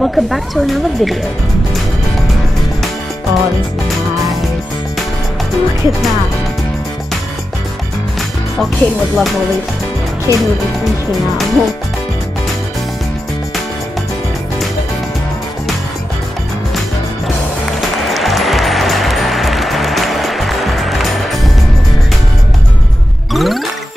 welcome back to another video. Oh, this is nice. Look at that. Oh, Kane would love these. Kane would be freaking out.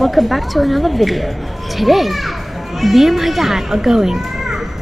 welcome back to another video. Today, me and my dad are going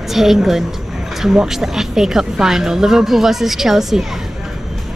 to England to watch the FA Cup final, Liverpool versus Chelsea.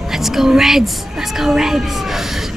Let's go Reds, let's go Reds.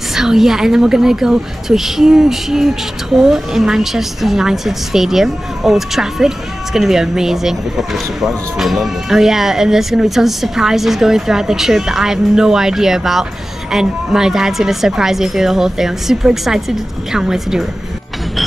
So yeah, and then we're gonna go to a huge, huge tour in Manchester United Stadium, Old Trafford. It's gonna be amazing. a couple of surprises for you in London. Oh yeah, and there's gonna be tons of surprises going throughout the trip that I have no idea about. And my dad's gonna surprise me through the whole thing. I'm super excited, can't wait to do it.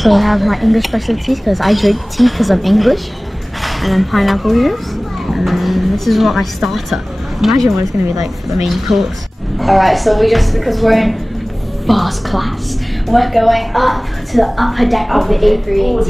So I have my English specialties because I drink tea because I'm English. And then pineapple juice. And then this is what my starter. Imagine what it's gonna be like for the main course. Alright, so we just because we're in first class, we're going up to the upper deck of the A380.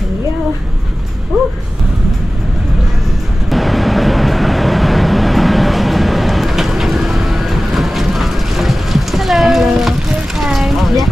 Here we go. Woo. Yeah.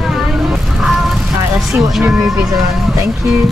Alright, let's see what new movies are on. Thank you.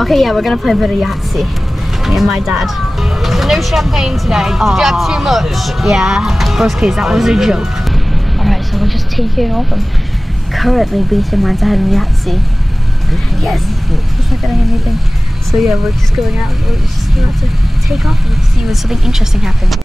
Okay, yeah, we're gonna play a bit of Yahtzee. Me and my dad. So no champagne today. Did you have too much? Yeah, Broskays, that was a joke. Alright, so we're just taking off. I'm currently beating my dad in Yahtzee. Yes, he's not getting anything. So yeah, we're just going out. We're just about to take off and see if something interesting happens.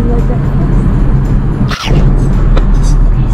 This is a little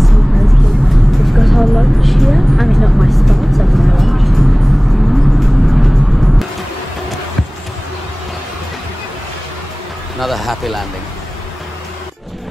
so bros we've got our lunch here. I mean, not my starter, my lunch. Another happy landing.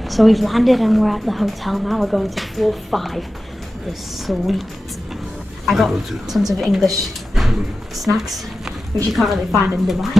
So we've landed and we're at the hotel now. We're going to floor five, the suite. I got tons of English snacks, which you can't really find in Dubai.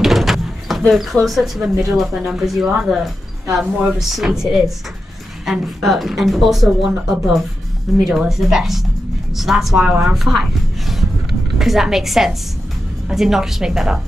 The closer to the middle of the numbers you are, the uh, more of a suite it is, and uh, and also one above the middle is the best. So that's why we're on five, because that makes sense. I did not just make that up.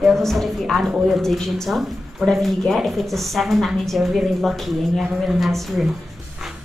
They also said if you add all your digits up, whatever you get, if it's a seven, that means you're really lucky and you have a really nice room.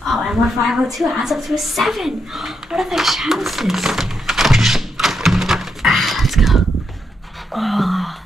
Oh, and we're 502, adds up to a seven. What are the chances? Ah, let's go. Oh,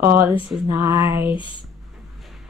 oh, this is nice.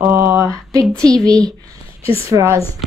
Oh, big TV just for us.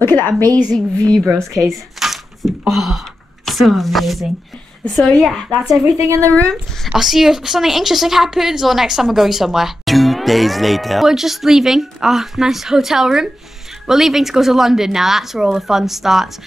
Look at that amazing view, Broskays. Oh, so amazing. So yeah, that's everything in the room. I'll see you if something interesting happens or next time we're going somewhere. Two days later. We're just leaving our nice hotel room. We're leaving to go to London now. That's where all the fun starts.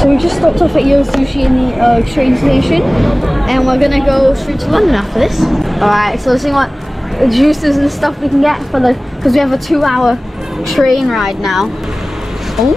So we just stopped off at Yo Sushi in the uh, train station, and we're gonna go straight to London after this. All right. So let's see what juices and stuff we can get for the because we have a two-hour train ride now. Ooh.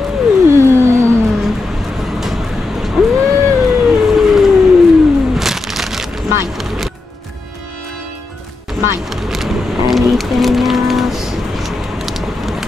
Ooh. Mine. Mine. Anything else?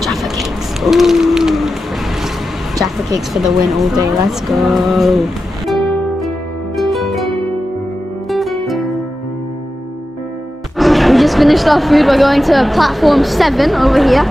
Jaffa cakes. Ooh. Jaffa cakes for the win all day. Let's go. Finished our food. We're going to platform seven over here.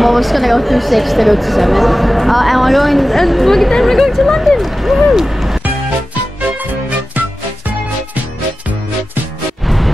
Well, we're just gonna go through six to go to seven. Uh, and we're going. And then we're going to London.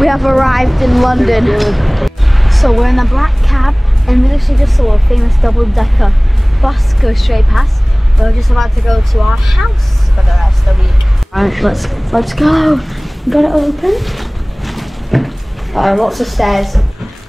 We have arrived in London. So we're in a black cab and we literally just saw a famous double-decker bus go straight past. We're just about to go to our house for the rest of the week. Alright, let's let's go. Got it open. Lots of stairs.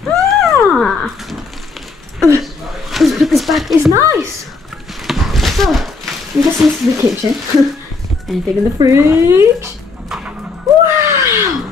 Ah! This, this back is nice. So, I guess this is the kitchen. Anything in the fridge? Wow!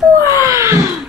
Wow!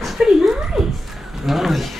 It's pretty nice. Right.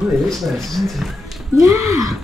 Oh, it is nice, isn't it? Yeah.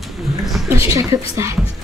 Let's check upstairs.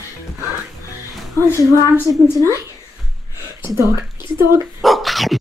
Oh, this is where I'm sleeping tonight. It's a dog. It's a dog.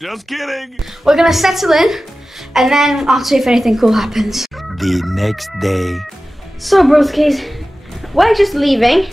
Just kidding. We're gonna settle in, and then I'll see if anything cool happens. The next day. So, broskies, we're just leaving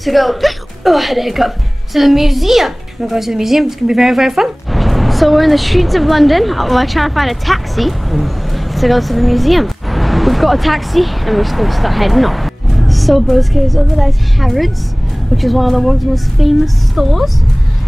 to go. Oh, I had a hiccup. To the museum. We're going to the museum. It's gonna be very, very fun. So we're in the streets of London. We're trying to find a taxi to go to the museum. We've got a taxi, and we're just gonna start heading off. So, broskies, over there's Harrods, which is one of the world's most famous stores.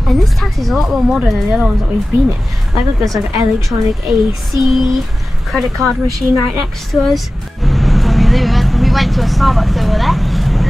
And this taxi is a lot more modern than the other ones that we've been in. Like, look, there's like an electronic AC, credit card machine right next to us. We went, we went to a Starbucks over there,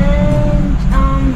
and um,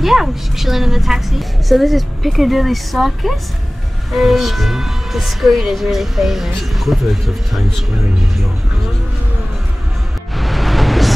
yeah, we're just chilling in the taxi. So this is Piccadilly Circus, and the screen is really famous. Equivalent of Times Square in New York.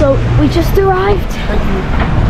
So we just arrived.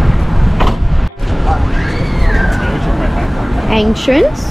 Entrance.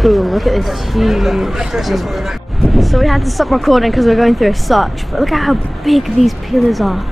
Boom, look at this huge. So we had to stop recording because we're going through a search, but look at how big these pillars are.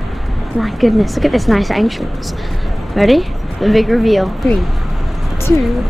My goodness, look at this nice entrance. Ready? The big reveal. Three, two,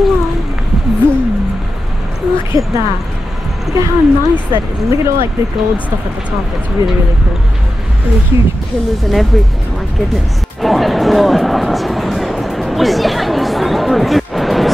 one. Boom. Look at that. Look at how nice that is. Look at all like the gold stuff at the top. It's really, really cool. And the huge pillars and everything. My goodness. What?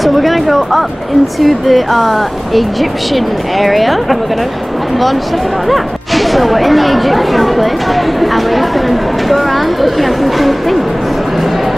So we're gonna go up into the uh, Egyptian area and we're gonna learn stuff about that. So we're in the Egyptian place and we're just gonna go around looking at some cool things.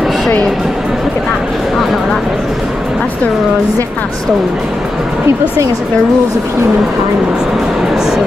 I'll show you. Look at that. I don't know what that is. That's the Rosetta Stone. People saying it's like the rules of human kindness. So.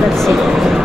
Let's see.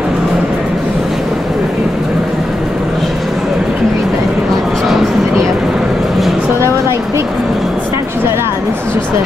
Like big statues like that, and this is just the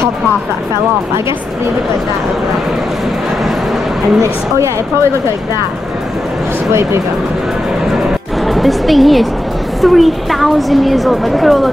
top half that fell off. I guess they look like that. Look at. And this, oh yeah, it probably looked like that. Just way bigger. This thing here is 3,000 years old. Like look at all the,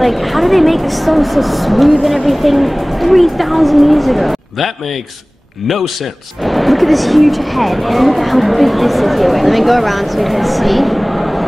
like how do they make the stone so smooth and everything 3,000 years ago? That makes no sense. Look at this huge head and look at how big this is here. Let me go around so you can see.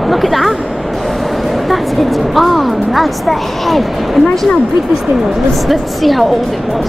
Look at that. That's its arm. That's the head. Imagine how big this thing was. Let's, let's see how old it was.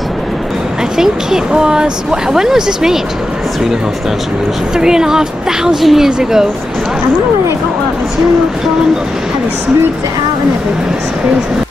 I think it was, what, when was this made? Three and a half thousand years ago. Three and a half thousand years ago. I wonder where they got all that material from, how they smoothed it out and everything. It's crazy.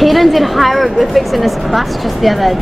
Kaden did hieroglyphics in his class just the other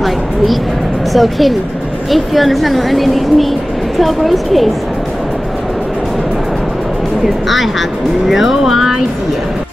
like week. So Kaden, if you understand what any of these mean, tell Broskays. Because I have no idea.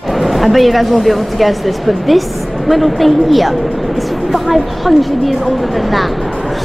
I bet you guys won't be able to guess this, but this little thing here is 500 years older than that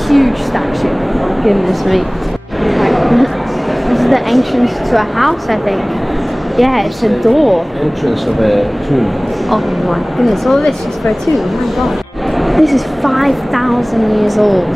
huge statue. Oh, goodness me. this is the entrance to a house, I think. Yeah, it's a door. Entrance of a tomb. Oh my goodness, all this is for a tomb, my god. This is 5,000 years old.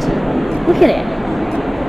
Look at it.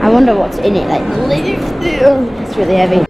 I wonder what's in it, like, oh, it's really heavy.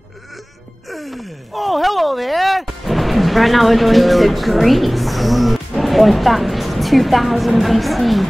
Right now we're going to Greece. Or in fact, 2000 BC.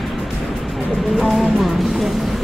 Oh my goodness.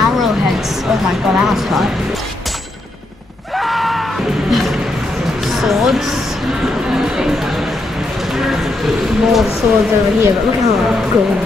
Arrowheads. Oh my god, that was fun. Swords. More swords over here, but look how good.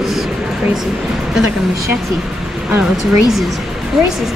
It's crazy. They're like a machete. I don't know, it's razors. Razors.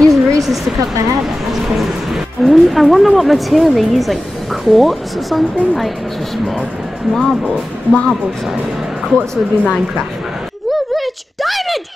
Using razors to cut the hair. That's crazy. I wonder, I wonder what material they use, like quartz or something? Like It's just marble. marble. Marble, sorry. Quartz would be Minecraft. We're rich! Diamond!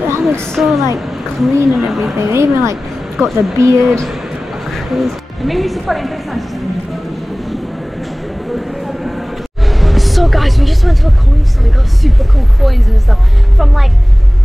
That looks so like clean and everything. They even like got the beard. Crazy. So guys, we just went to a coin store. We got super cool coins and stuff from like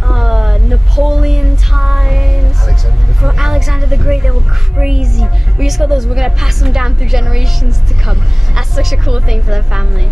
uh, Napoleon times. Alexander the From Alexander the Great, they were crazy. We just got those. We're gonna pass them down through generations to come. That's such a cool thing for the family.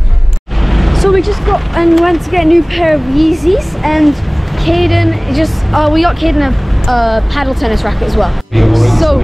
So we just got and went to get a new pair of Yeezys, and Caden just uh, we got Caden a uh, paddle tennis racket as well. So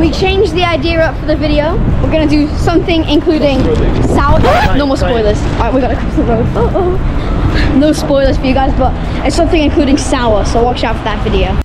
we changed the idea up for the video. We're gonna do something including sour. No more spoilers. All right, we gotta cross the road. Oh, oh. No spoilers for you guys, but it's something including sour. So watch out for that video.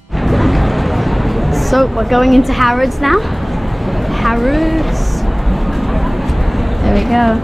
So we're going into Harrods now. Harrods. There we go.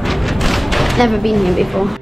Never been here before.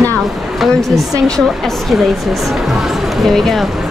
Now, we're going to the central escalators. Here we go.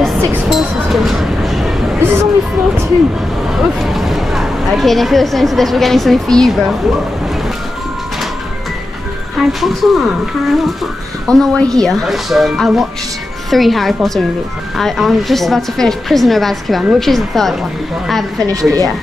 There's six floor system. This is only floor two. Oof. Okay, and if you're listening to this, we're getting something for you, bro. Harry Potter. Harry Potter. On the way here, I watched three Harry Potter movies. I, I'm just about to finish Prisoner of Azkaban, which is the third one. I haven't finished it yet.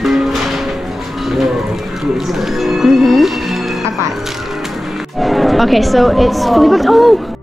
Mm-hmm. High five. Okay, so it's fully booked. Oh!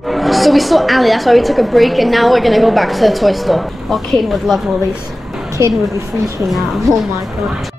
So we saw Ali, that's why we took a break, and now we're gonna go back to the toy store. Oh, Kid would love all these. Kid would be freaking out. Oh my god.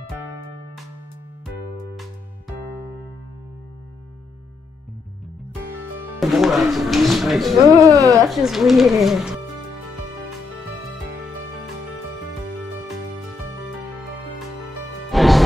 Ugh, that's just weird.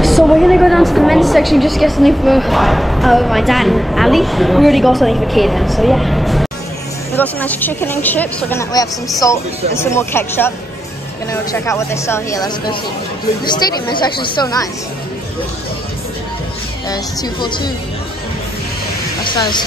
So we're gonna go down to the men's section just get something for uh, my dad and Ali. We already got something for Kaden, so yeah. Got some nice chicken and chips. We're gonna we have some salt and some more ketchup. We're gonna go check out what they sell here. Let's go see. The stadium is actually so nice. There's two four two. That's nice.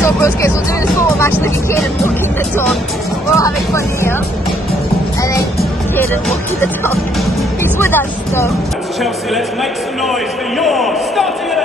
So bros, guys, we're doing a photo match. At Kaden walking the dog. We're all having fun here. And then Kaden walking the dog. He's with us though. Chelsea, let's make some noise for your starting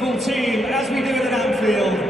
Liverpool team as we do it at Anfield.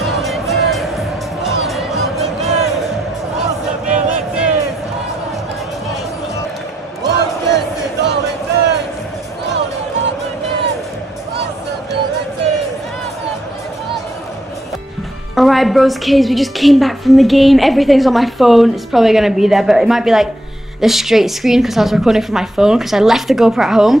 Bros, kids, we just came back from the game. Everything's on my phone. It's probably gonna be there, but it might be like the straight screen because I was recording from my phone because I left the GoPro at home.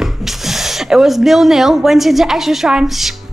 It was nil nil. Went into extra time,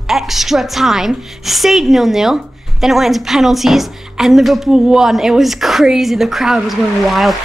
extra time, stayed nil nil. Then it went into penalties, and Liverpool won. It was crazy. The crowd was going wild.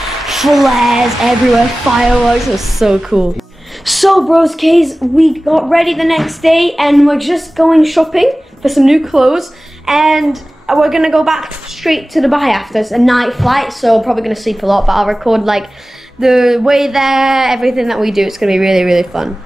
Flares everywhere, fireworks. It was so cool. So, Broskays, we got ready the next day, and we're just going shopping for some new clothes, and Uh, we're gonna go back straight to Dubai after. It's a night flight, so I'm probably gonna sleep a lot, but I'll record like the way there, everything that we do. It's gonna be really, really fun.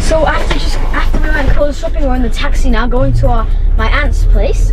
So after just after we went clothes shopping, we're in the taxi now, going to our my aunt's place,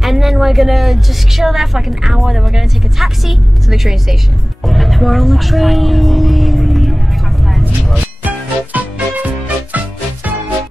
and then we're gonna just chill there for like an hour. Then we're gonna take a taxi to the train station. We're on the train.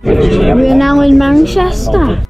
We're now in Manchester.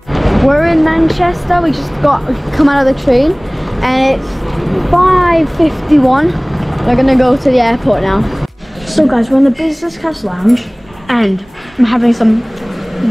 We're in Manchester. We just got come out of the train, and it's 5:51. We're gonna go to the airport now. So guys, we're in the business class lounge, and I'm having some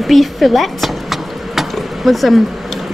beef fillet with some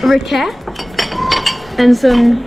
ricotta and some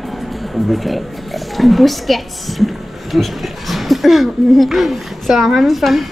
briskets. so I'm having fun,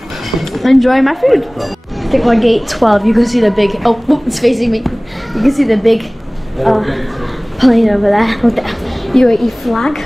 enjoying my food. Think we're gate 12. You can see the big, oh, it's facing me. You can see the big uh, plane over there with the UAE flag.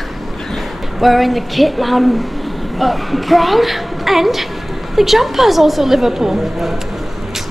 Wearing the kit loud and uh, proud. And the jumper is also Liverpool.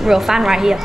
Real fan right here.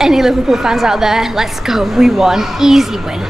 Any Liverpool fans out there, let's go. We won. Easy win.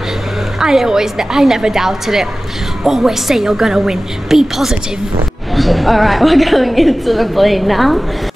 I always, I never doubted it. Always say you're gonna win. Be positive. Alright, we're going into the plane now.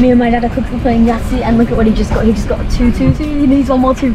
Me and my dad are quickly playing Yahtzee and look at what he just got. He just got a two, two, two. He needs one more two.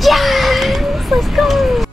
Yes! Let's go!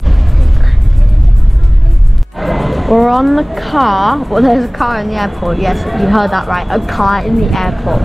We're on the car. Well, there's a car in the airport. Yes, you heard that right. A car in the airport.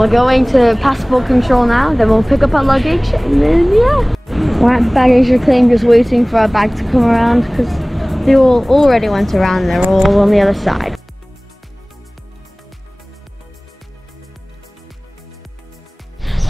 We're going to passport control now. Then we'll pick up our luggage and then, yeah. We're at baggage reclaim just waiting for our bag to come around because they all already went around. They're all on the other side.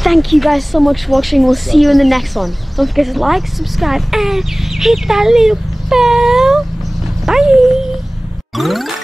thank you guys so much for watching. We'll see you in the next one. Don't forget to like, subscribe, and hit that little bell. Bye.